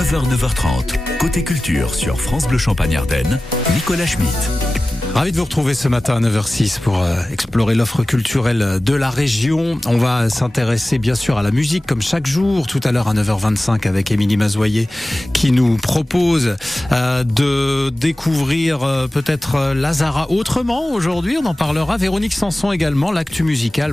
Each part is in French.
9h, 9h30, côté culture sur France Bleu Champagne Ardenne, Nicolas Schmitt. Ravi de vous retrouver ce matin à 9h06 pour euh, explorer l'offre culturelle de la région. On va s'intéresser bien sûr à la musique comme chaque jour, tout à l'heure à 9h25 avec Émilie Mazoyer qui nous propose euh, de découvrir euh, peut-être Lazara autrement aujourd'hui. On en parlera. Véronique Sanson également, l'actu musical.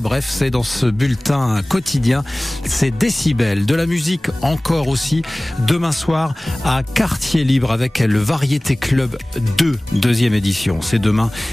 Bref, c'est dans ce bulletin quotidien. C'est Décibel. De la musique encore aussi. Demain soir à Quartier Libre avec le Variété Club 2, deuxième édition. C'est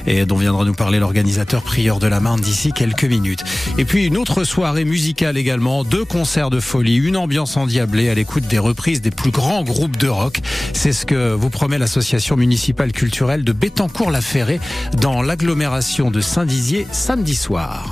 et dont viendra nous parler l'organisateur Prieur de la Marne d'ici quelques minutes. Et puis une autre soirée musicale également, deux concerts de folie, une ambiance endiablée à l'écoute des reprises des plus grands groupes de rock. C'est ce que vous promet l'association municipale culturelle de Bétancourt-la-Ferrée dans l'agglomération de Saint-Dizier samedi soir.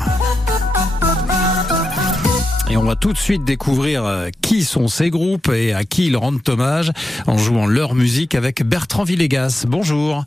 Et on va tout de suite découvrir euh, qui sont ces groupes et à qui ils rendent hommage en jouant leur musique avec Bertrand Villegas. Bonjour.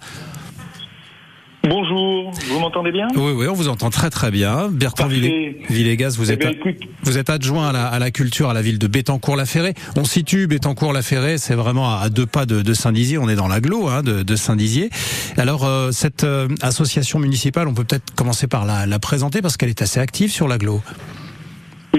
Bonjour, vous m'entendez bien? Oui, oui, on vous entend très très bien. Bertrand Villé Villegas, vous, Eh êtes, bien, écoute, vous êtes adjoint à la, à la culture à la ville de Bétancourt-la-Ferrée. On situe Bétancourt-la-Ferrée, c'est vraiment à, à deux pas de, de Saint-Dizier. On est dans l'agglo hein, de, de Saint-Dizier. Alors, euh, cette euh, association municipale, on peut peut-être commencer par la, la présenter parce qu'elle est assez active sur l'agglo.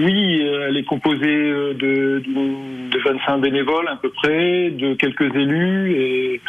Oui, euh, elle est composée euh, de, de, de 25 bénévoles à peu près, de quelques élus et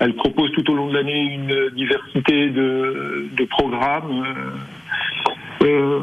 elle propose tout au long de l'année une diversité de, de programmes. euh,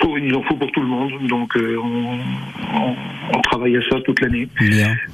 pour, il en faut pour tout le monde, donc euh, on, on- on travaille à ça toute l'année.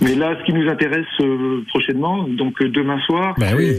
Mais là, ce qui nous intéresse euh, prochainement, donc demain soir, Ben oui.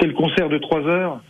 c'est le concert de 3 heures.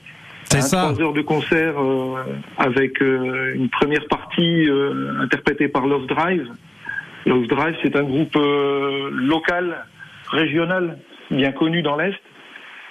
C'est Hein, ça. Trois heures de concert euh, avec euh, une première partie euh, interprétée par Love Drive. Love Drive, c'est un groupe euh, local, régional, bien connu dans l'Est,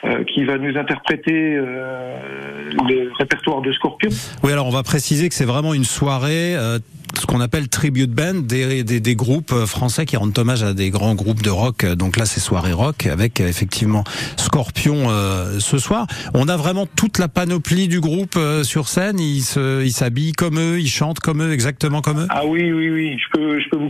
euh, qui va nous interpréter euh, le répertoire de Scorpion. Oui, alors on va préciser que c'est vraiment une soirée, euh, ce qu'on appelle tribute band, des, des, des groupes euh, français qui rendent hommage à des grands groupes de rock. Donc là, c'est soirée rock avec euh, effectivement Scorpion euh, ce soir. On a vraiment toute la panoplie du groupe euh, sur scène. Ils se, ils s'habillent comme eux, ils chantent comme eux, exactement comme eux. Ah oui, oui, oui, je peux, je peux vous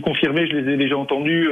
confirmer, je les ai déjà entendus.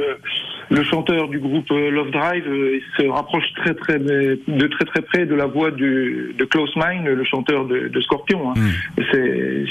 Euh, le chanteur du groupe euh, Love Drive euh, se rapproche très, très, de très très près de la voix du, de Close Mind, le chanteur de, de Scorpion. hein. Hmm.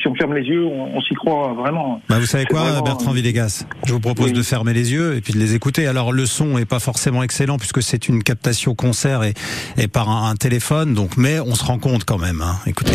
Si on ferme les yeux, on, on s'y croit vraiment. Bah, vous savez quoi, vraiment- Bertrand Villegas? Je vous propose Oui. de fermer les yeux et puis de les écouter. Alors le son est pas forcément excellent puisque c'est une captation concert et, et par un, un téléphone, donc mais on se rend compte quand même. Hein. Écoutez.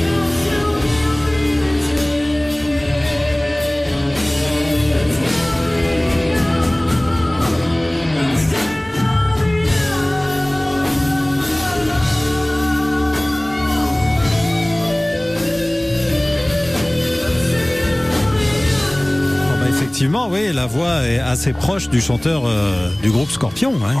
Oui, la voix est assez proche du chanteur euh, du groupe Scorpion. hein.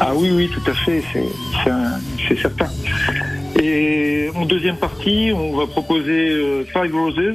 Ah oui, oui, tout à fait, c'est, certain. Et en deuxième partie, on va proposer euh, Five Roses,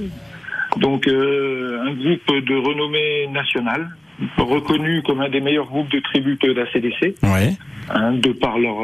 donc euh, un groupe de renommée nationale, reconnu comme un des meilleurs groupes de tribute d'ACDC. Ouais. hein, de par leur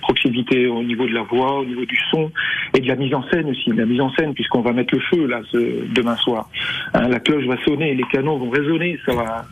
proximité au niveau de la voix, au niveau du son et de la mise en scène aussi. La mise en scène, puisqu'on va mettre le feu là ce, demain soir. Hein, la cloche va sonner, les canons vont résonner, ça va,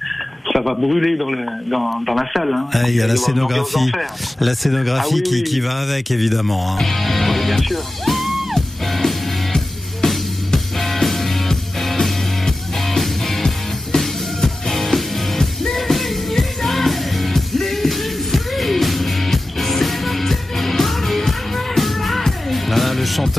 ça va brûler dans, le, dans, dans la salle. hein. Ah, il y a la scénographie, la scénographie Ah oui, qui, va avec évidemment. hein. Oui, bien sûr.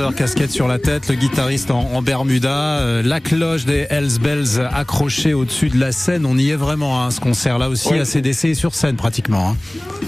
Chanteur casquette sur la tête, le guitariste en, en Bermuda, euh, la cloche des Hells Bells accrochée au-dessus de la scène. On y est vraiment, hein, ce concert-là aussi, Ouais. à CDC et sur scène pratiquement. hein.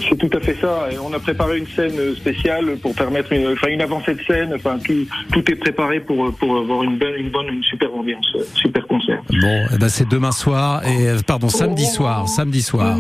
C'est tout à fait ça. Et on a préparé une scène spéciale pour permettre une, enfin, une avancée de scène. Enfin, tout, tout est préparé pour, pour avoir une bonne, une bonne, une super ambiance, euh, super concert. Bon, eh ben, c'est demain soir et euh, pardon samedi soir, samedi soir.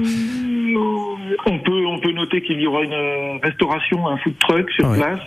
On peut, on peut noter qu'il y aura une euh, restauration, un food truck sur Ouais. place.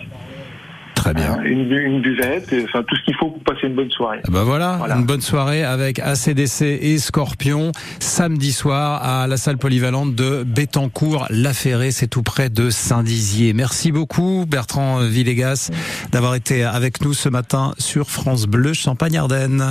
Très bien. une, une, buvette, enfin tout ce qu'il faut pour passer une bonne soirée. Bah voilà, une bonne soirée avec ACDC et Scorpion samedi soir à la salle polyvalente de Bétancourt, La Ferrée, c'est tout près de Saint-Dizier. Merci beaucoup Bertrand Villegas d'avoir été avec nous ce matin sur France Bleu Champagne-Ardenne.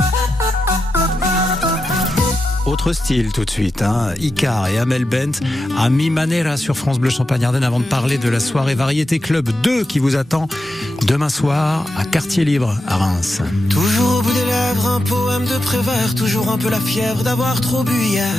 Autre style tout de suite, hein. Icar et Amel Bent à mi manera sur France Bleu Champagne Ardenne avant de parler de la soirée Variété Club 2 qui vous attend demain soir à Quartier Libre à Reims. Toujours au bout des lèvres un poème de Prévert, toujours un peu la fièvre d'avoir trop bu hier.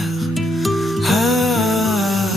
Ah.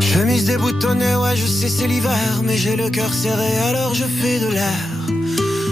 Chemise déboutonnée, ouais je sais c'est l'hiver, mais j'ai le cœur serré alors je fais de l'air.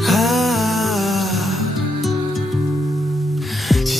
Ah.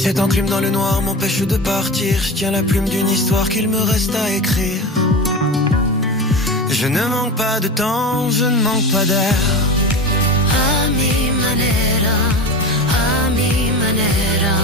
Cette enclume dans le noir m'empêche de partir. Je tiens la plume d'une histoire qu'il me reste à écrire. Je ne manque pas de temps, je ne manque pas d'air. A mi manera, a mi manera.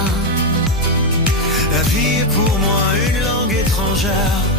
La vie est pour moi une langue étrangère.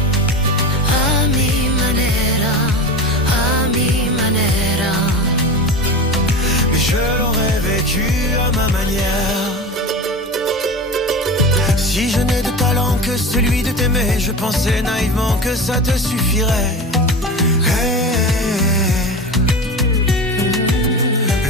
Je pensais naïvement que ça te suffirait.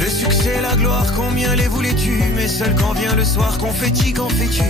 Le succès, la gloire, combien les voulais-tu? Mais seul quand vient le soir, confetti, qu'en fais-tu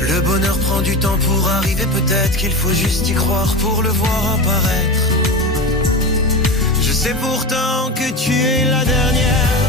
Le bonheur prend du temps pour arriver, peut-être qu'il faut juste y croire pour le voir apparaître. Je sais pourtant que tu es la dernière.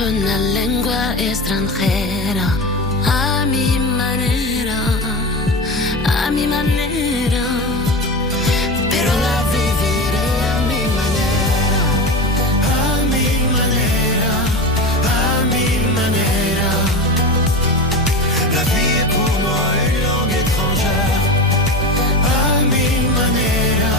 Una lengua extranjera.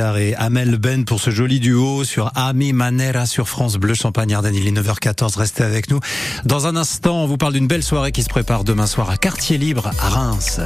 Et Amel Ben pour ce joli duo sur Ami Manera sur France Bleu Champagne Ardenne. Il est 9h14, restez avec nous. Dans un instant, on vous parle d'une belle soirée qui se prépare demain soir à Quartier Libre à Reims.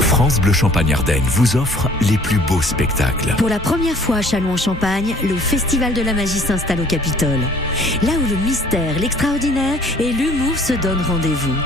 France Bleu Champagne Ardenne vous offre les plus beaux spectacles. Pour la première fois à Châlons-en-Champagne, le Festival de la magie s'installe au Capitole. Là où le mystère, l'extraordinaire et l'humour se donnent rendez-vous.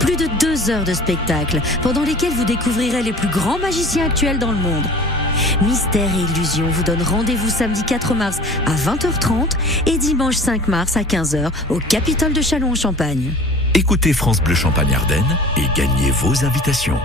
Plus de deux heures de spectacle, pendant lesquels vous découvrirez les plus grands magiciens actuels dans le monde. Mystère et illusion vous donnent rendez-vous samedi 4 mars à 20h30 et dimanche 5 mars à 15h au Capitole de Châlons-en-Champagne. Écoutez France Bleu Champagne Ardenne et gagnez vos invitations.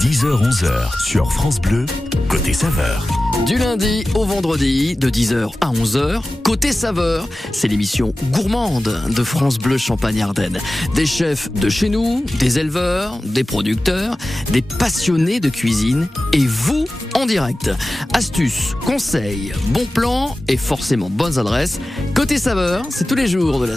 10h-11h sur France Bleu, côté saveur. Du lundi au vendredi, de 10h à 11h, côté saveur, c'est l'émission gourmande de France Bleu Champagne Ardenne. Des chefs de chez nous, des éleveurs, des producteurs, des passionnés de cuisine et vous en direct. Astuces, conseils, bons plans et forcément bonnes adresses. Côté saveur, c'est tous les jours de la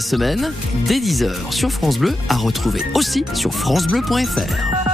semaine, dès 10h sur France Bleu, à retrouver aussi sur francebleu.fr.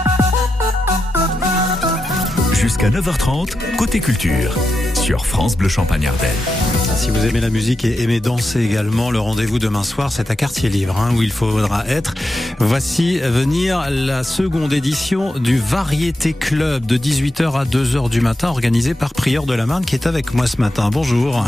Jusqu'à 9h30, côté culture, sur France Bleu Champagne Ardenne. Si vous aimez la musique et aimez danser également, le rendez-vous demain soir, c'est à Quartier Libre, hein, où il faudra être. Voici venir la seconde édition du Variété Club de 18h à 2h du matin, organisé par Prieur de la Marne, qui est avec moi ce matin. Bonjour.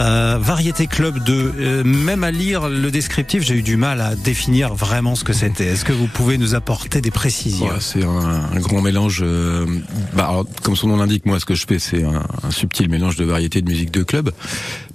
Euh, variété club de, euh, même à lire le descriptif, j'ai eu du mal à définir vraiment ce que c'était. Est-ce que vous pouvez nous apporter des précisions? C'est un, grand mélange. euh, bah, alors, comme son nom l'indique, moi, ce que je fais, c'est un, un subtil mélange de variété de musique de club,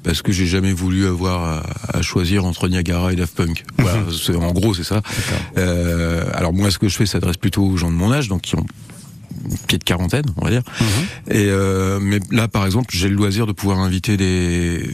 parce que j'ai jamais voulu avoir à, à choisir entre Niagara et Daft Punk. Voilà, c'est- en gros, c'est ça. Euh, alors moi, ce que je fais s'adresse plutôt aux gens de mon âge, donc qui ont une petite quarantaine, on va dire. Et euh, mais là, par exemple, j'ai le loisir de pouvoir inviter des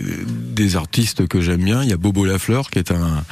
des artistes que j'aime bien. Il y a Bobo Lafleur, qui est un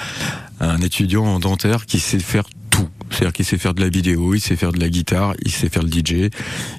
un étudiant en dentaire qui sait faire tout. C'est-à-dire qu'il sait faire de la vidéo, il sait faire de la guitare, il sait faire le DJ.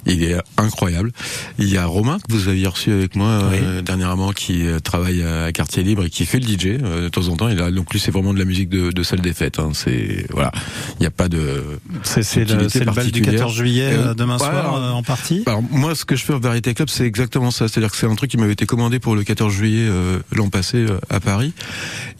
Il est incroyable. Il y a Romain que vous aviez reçu avec moi euh, dernièrement, qui euh, travaille à Quartier Libre et qui fait le DJ euh, de temps en temps. Il a donc lui c'est vraiment de la musique de, de salle des fêtes. Hein. C'est voilà, il n'y a pas de. C'est c'est le, le bal du particulière. 14 juillet Euh, euh, demain soir alors- euh, en partie? Alors moi, ce que je fais au Variété Club, c'est exactement ça. C'est-à-dire que c'est un truc qui m'avait été commandé pour le 14 juillet euh, l'an passé euh, à Paris,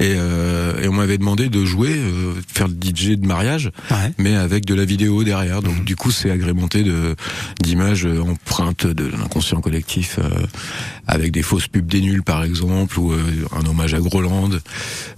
et, euh, et on m'avait demandé de jouer, euh, de faire le DJ de mariage, Ouais. Mais avec de la vidéo derrière. Donc du coup, c'est agrémenté de d'images euh, empreintes de l'inconscient collectif, euh, avec des fausses pubs des nuls par exemple, ou euh, un hommage à Groland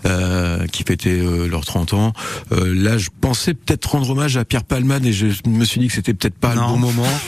euh, qui fêtait euh, leurs 30 ans. Euh, là, je pensais peut-être rendre hommage à Pierre Palman et je me suis dit que c'était peut-être pas Non. le bon moment.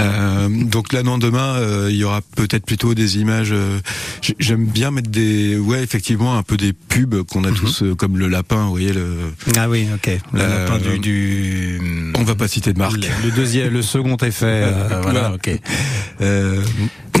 Euh, donc là, non, demain, euh, il y aura peut-être plutôt des images. euh, j'ai- J'aime bien mettre des, ouais, effectivement, un peu des pubs qu'on a tous, euh, comme le lapin, vous voyez. Le, Ah oui, ok. Le Euh, lapin du, du... on va pas citer de marque. Le, le deuxième, le second effet. euh, Voilà. ok.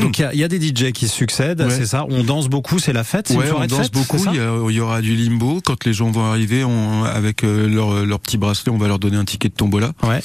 Donc il y y, a des DJ qui succèdent, Ouais. c'est ça? On danse beaucoup, c'est la fête, ouais, on danse fête, beaucoup. Il y, y aura du limbo quand les gens vont arriver. On, avec euh, leur, leur petit bracelet, on va leur donner un ticket de tombola Ouais.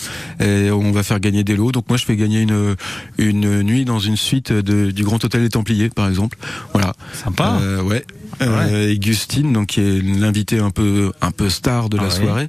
et on va faire gagner des lots. Donc moi, je fais gagner une une nuit dans une suite de, du Grand Hôtel des Templiers, par exemple. Voilà. Sympa. Euh, ouais. Euh, et Gustine, donc qui est l'invité un peu un peu star de la Ah ouais. soirée,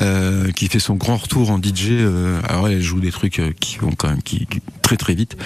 euh, qui fait son grand retour en DJ. euh, alors elle joue des trucs euh, qui vont quand même qui, qui- très très vite,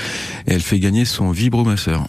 et elle fait gagner son vibromasseur.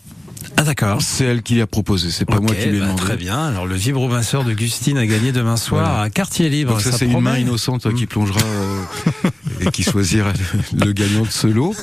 Ah d'accord. C'est elle qui l'a proposé, c'est pas moi qui lui ai bah, demandé. Très bien. Alors le vibromasseur de Gustine a gagné demain soir Voilà. à Quartier Libre. Donc ça, c'est une main innocente qui plongera euh, et qui choisira le, le gagnant de ce lot.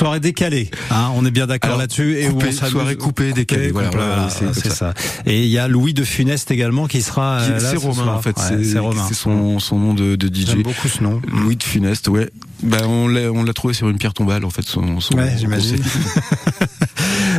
Soirée décalée. Hein, on est bien d'accord là-dessus. Et où on soirée coupée, décalée, voilà, c'est ça. ça. Et il y a Louis de Funeste également qui sera Qui- là c'est ce Romain soir. en fait, Ouais, c'est c'est Romain. c'est son, son nom de, de DJ. J'aime beaucoup ce nom. Louis de Funeste, ouais. Ben on l'a on l'a trouvé sur une pierre tombale en fait son, son Ouais, j'imagine.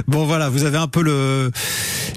Bon voilà, vous avez un peu le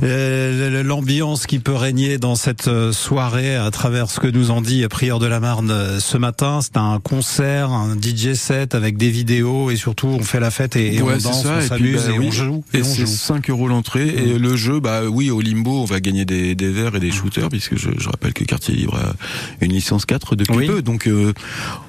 euh, l'ambiance qui peut régner dans cette euh, soirée à travers ce que nous en dit Prieur de la Marne euh, ce matin. C'est un concert, un DJ set avec des vidéos et surtout on fait la fête et, et Ouais, on danse, ça, on et s'amuse bah, et oui. on joue. Et, Et on c'est joue. 5 euros l'entrée. Et le jeu, bah oui, au limbo, on va gagner des, des verres et des shooters, puisque je, je rappelle que Quartier Libre a une licence 4 depuis Oui. peu. Donc euh,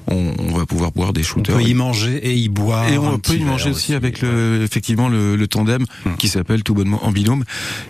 on, on va pouvoir boire des On shooters. peut y manger et y boire. Et on peut y manger aussi avec le, effectivement le, le tandem qui s'appelle tout bonnement en binôme,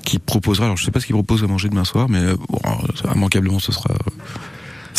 qui proposera. Alors je sais pas ce qu'il propose à manger demain soir, mais euh, bon, immanquablement ce sera.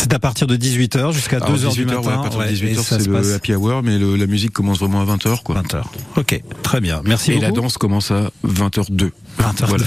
C'est à partir de 18h jusqu'à 2h Alors, du 18 matin. ouais, à partir de Ouais, 18 et h ça c'est se le passe happy hour, mais le- la musique commence vraiment à 20 h quoi. 20h. Ok, très bien. Merci Et beaucoup. la danse commence à 20h02. 20h. Voilà.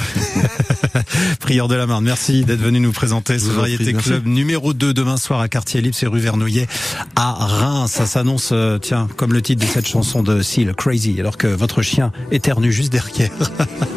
Prieur de la Marne, merci d'être venu nous présenter ce vous Variété prie. Club numéro 2 demain soir à Quartier Libre, c'est rue Vernouillet à Reims. Ça s'annonce, euh, tiens, comme le titre de cette chanson de Seal, Crazy, alors que votre chien éternue juste derrière.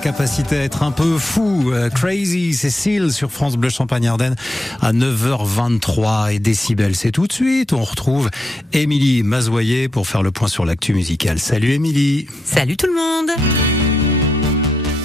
capacité à être un peu fou. Euh, Crazy, Cécile sur France Bleu Champagne Ardenne à 9h23 et décibels. C'est tout de suite. On retrouve Émilie Mazoyer pour faire le point sur l'actu musicale. Salut Émilie. Salut tout le monde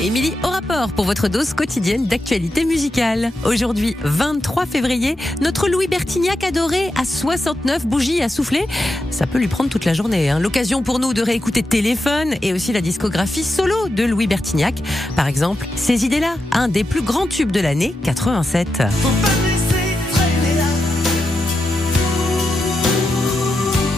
Émilie au rapport pour votre dose quotidienne d'actualité musicale. Aujourd'hui, 23 février, notre Louis Bertignac adoré à 69 bougies à souffler. Ça peut lui prendre toute la journée. hein. L'occasion pour nous de réécouter Téléphone et aussi la discographie solo de Louis Bertignac. Par exemple, Ces idées-là, un des plus grands tubes de l'année 87.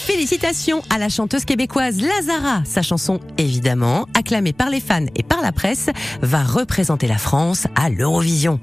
Félicitations à la chanteuse québécoise Lazara. Sa chanson, évidemment, acclamée par les fans et par la presse, va représenter la France à l'Eurovision.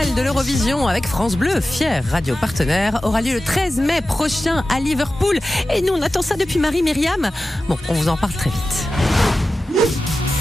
De l'Eurovision avec France Bleu, fier radio partenaire, aura lieu le 13 mai prochain à Liverpool. Et nous, on attend ça depuis Marie-Myriam. Bon, on vous en parle très vite.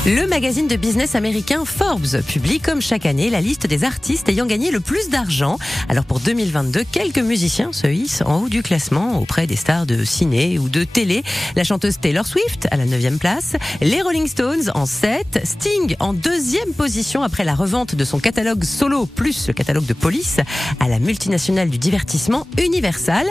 Le magazine de business américain Forbes publie comme chaque année la liste des artistes ayant gagné le plus d'argent. Alors pour 2022, quelques musiciens se hissent en haut du classement auprès des stars de ciné ou de télé. La chanteuse Taylor Swift à la 9e place, les Rolling Stones en 7, Sting en deuxième position après la revente de son catalogue solo plus le catalogue de police à la multinationale du divertissement Universal.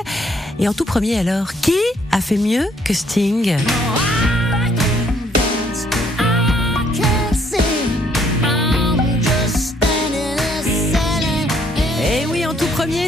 Et en tout premier alors, qui a fait mieux que Sting?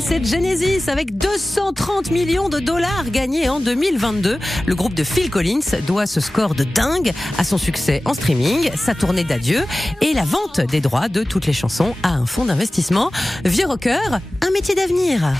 Premier, c'est Genesis avec 230 millions de dollars gagnés en 2022. Le groupe de Phil Collins doit ce score de dingue à son succès en streaming, sa tournée d'adieu et la vente des droits de toutes les chansons à un fonds d'investissement. Vieux rocker, un métier d'avenir.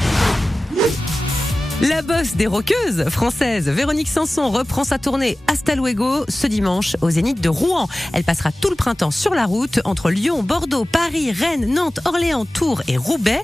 La bosse des rockeuses françaises, Véronique Sanson, reprend sa tournée Hasta Luego ce dimanche au Zénith de Rouen. Elle passera tout le printemps sur la route entre Lyon, Bordeaux, Paris, Rennes, Nantes, Orléans, Tours et Roubaix.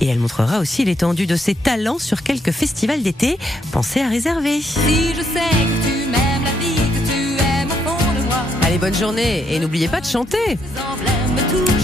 Et elle montrera aussi l'étendue de ses talents sur quelques festivals d'été. Pensez à réserver. Si je sais que tu m'aimes la vie, que tu aimes au fond de moi, Allez, bonne journée et n'oubliez pas de chanter.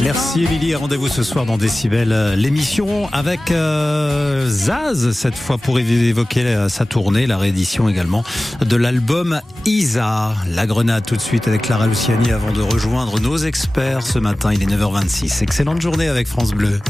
Merci Émilie rendez-vous ce soir dans Décibel, euh, l'émission avec euh, Zaz, cette fois pour évoquer euh, sa tournée, la réédition également de l'album Isa. La grenade tout de suite avec Clara Luciani avant de rejoindre nos experts ce matin, il est 9h26. Excellente journée avec France Bleu.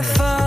ever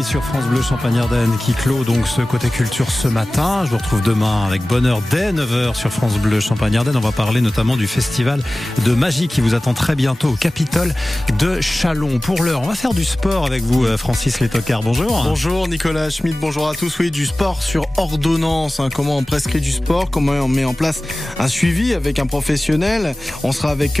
sur France Bleu Champagne-Ardenne qui clôt donc ce côté culture ce matin. Je vous retrouve demain avec bonheur dès 9h sur France Bleu Champagne-Ardenne. On va parler notamment du festival de magie qui vous attend très bientôt au Capitole de Chalon. Pour l'heure, on va faire du sport avec vous, euh, Francis Létocard. Bonjour. Bonjour Nicolas Schmidt, bonjour à tous. Oui, du sport sur ordonnance. hein. Comment on prescrit du sport? Comment on met en place un suivi avec un professionnel? On sera avec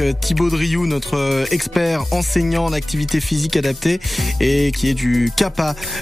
euh, Thibaut Driou, notre euh, expert enseignant en activité physique adaptée et qui est du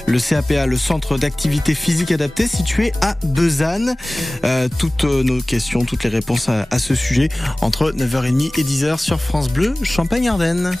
Le CAPA, le centre d'activité physique adaptée situé à Besanne. Euh, toutes nos questions, toutes les réponses à, à ce sujet entre 9h30 et 10h sur France Bleu Champagne-Ardenne.